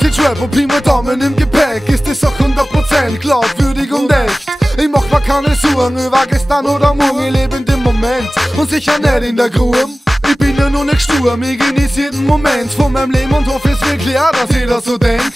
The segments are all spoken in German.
Freezy Trap und Pi mal Daumen im Gepäck. Ist es auch 100% glaubwürdig und echt? Ich mach mir keine Sorgen über gestern oder morgen. Ich lebe in dem Moment und sicher nicht in der Gruhe ich bin ja nur nicht stur, ich genieße jeden Moment von meinem Leben und hoffe es wird klar, dass jeder so denkt.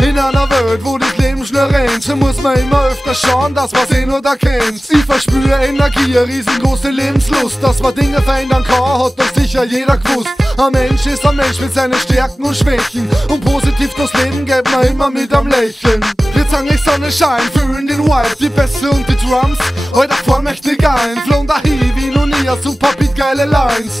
In einer Welt, wo das Rennt, so muss man immer öfter schauen, dass man sehen oder kennt. Ich verspüre Energie, eine riesengroße Lebenslust, dass man Dinge verändern kann, hat doch sicher jeder gewusst. Ein Mensch ist ein Mensch mit seinen Stärken und Schwächen und positiv das Leben geht man immer mit am Lächeln. Wir sagen ich Sonnenschein, fühlen den Vibe, die Bässe und die Drums. Heute vollmächtig ein, flown dahin wie nie, ein super Beat, geile Lines.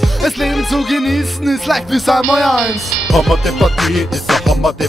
Das Leben zu genießen ist leicht wie einmal eins. Hammer die Party ist a Hammer die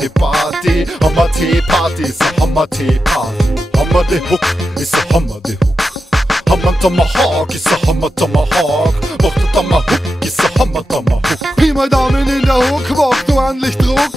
ist a Hammer die Party. Hammer die Party ist a Hammer die Party. Hammer die Hook ist a Hammer die Hook. Hammer Tomahawk ist a Hammer Tomahawk. Macht der Tomahawk ist a Hammer Tomahawk. Pi mal Daumen in der Hook, macht ordentlich Druck.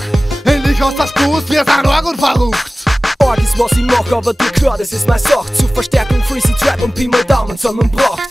Endlich hast das gewusst, wir sind arg und verrückt. Org ist was ich mach, aber dir klar, das ist mein Sach Zur Verstärkung Freezy Trap und Pi mal Daumen zusammen braucht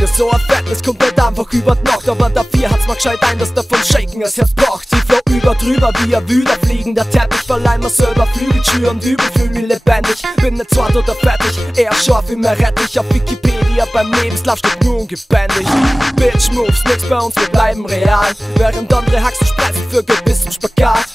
Ja, so ein Fatness kommt nicht einfach über Nacht Aber dafür hat's mir gescheit ein, dass davon Shaken das Herz braucht Ich flow über drüber wie ein Wüder fliegender Teppich Verleih mir selber Flügel, Schür und Übel, fühl mich lebendig. Bin nicht zwart oder fertig, eher scharf wie mehr Rettich. Auf Wikipedia beim Lebenslauf steht nur ungebändigt. Bitch Moves, nix bei uns, wir bleiben real. Während andere Haxen sprechen für gewissen Spagat.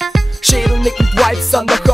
Sind doch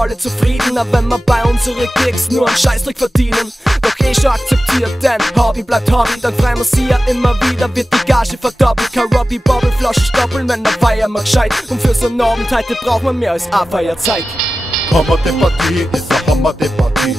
alle zufrieden Aber wenn wir bei unsere Gigs nur einen Scheißdreck verdienen Doch eh schon akzeptiert, denn Hobby bleibt Hobby Dann wir sie ja immer wieder, wird die Gage verdoppelt Kein Robbie, Bobble, Flasche stoppeln, wenn der Feier mal gescheit Und für so einen Abend heute braucht man mehr als eine Feierzeit Hammer die Party ist a Hammer die Party.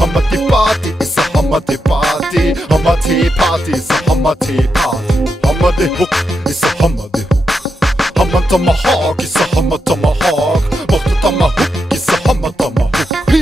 Hammer die Party ist a Hammer die Party. Hammer die Party ist a Hammer die Party. Hammer die Hook ist a Hammer die Hook. Hammer Tomahawk ist a Hammer Tomahawk.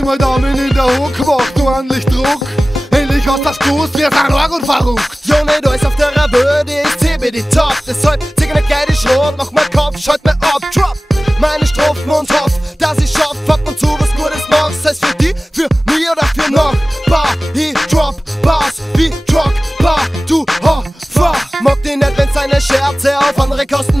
Mal Daumen in der Hook, macht ordentlich Druck. Endlich hast das gewusst, wir sind arg und verrückt. Jo, nicht alles auf der Rabö, die ist CBD top. Deshalb zieh ne geile Schrot, mach mein Kopf, schalt mir ab, drop meine Strophen und hoff, dass ich schaff, ab und zu was Gutes mach. Sei für die, für mich oder für noch. Bar, ich drop Bars wie Drog, Bar, du Hoffer. Mag die nicht, wenn seine Scherze auf andere Kosten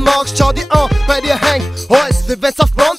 magst. Schau dir an, bei dir hängt Holz, wie wenn's auf Grundkosten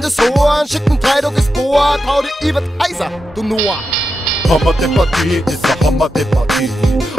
Mais gehlendes Horn, schicken drei Tages Board, hau dir über Eiser, du Noah. Hammer die Party ist a Hammer die Party.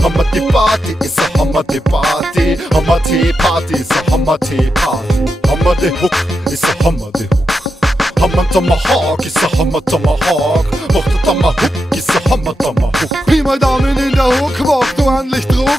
Hammer die Party ist a Hammer die Party. Hammer die Party ist a Hammer die Party. Hammer die Hook ist a Hammer die Hook. Hammer Tomahawk ist a Hammer Tomahawk. Macht der Tomahawk ist a Hammer Tomahawk. Pi mal Daumen in der Hook, macht ordentlich Druck.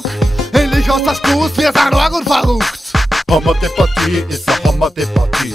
Endlich hast das gewusst, wir sind arg und verrückt. Hammer die Party ist a Hammer die Party.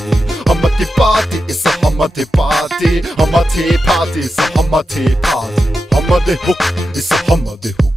Hammer die Party ist a Hammer die Party. Hammer die Party ist a Hammer die Party. Hammer die Hook ist a Hammer die Hook.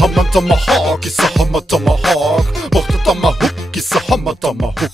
Hammer Tomahawk ist a Hammer Tomahawk. Macht der Tomahawk ist a Hammer Tomahawk.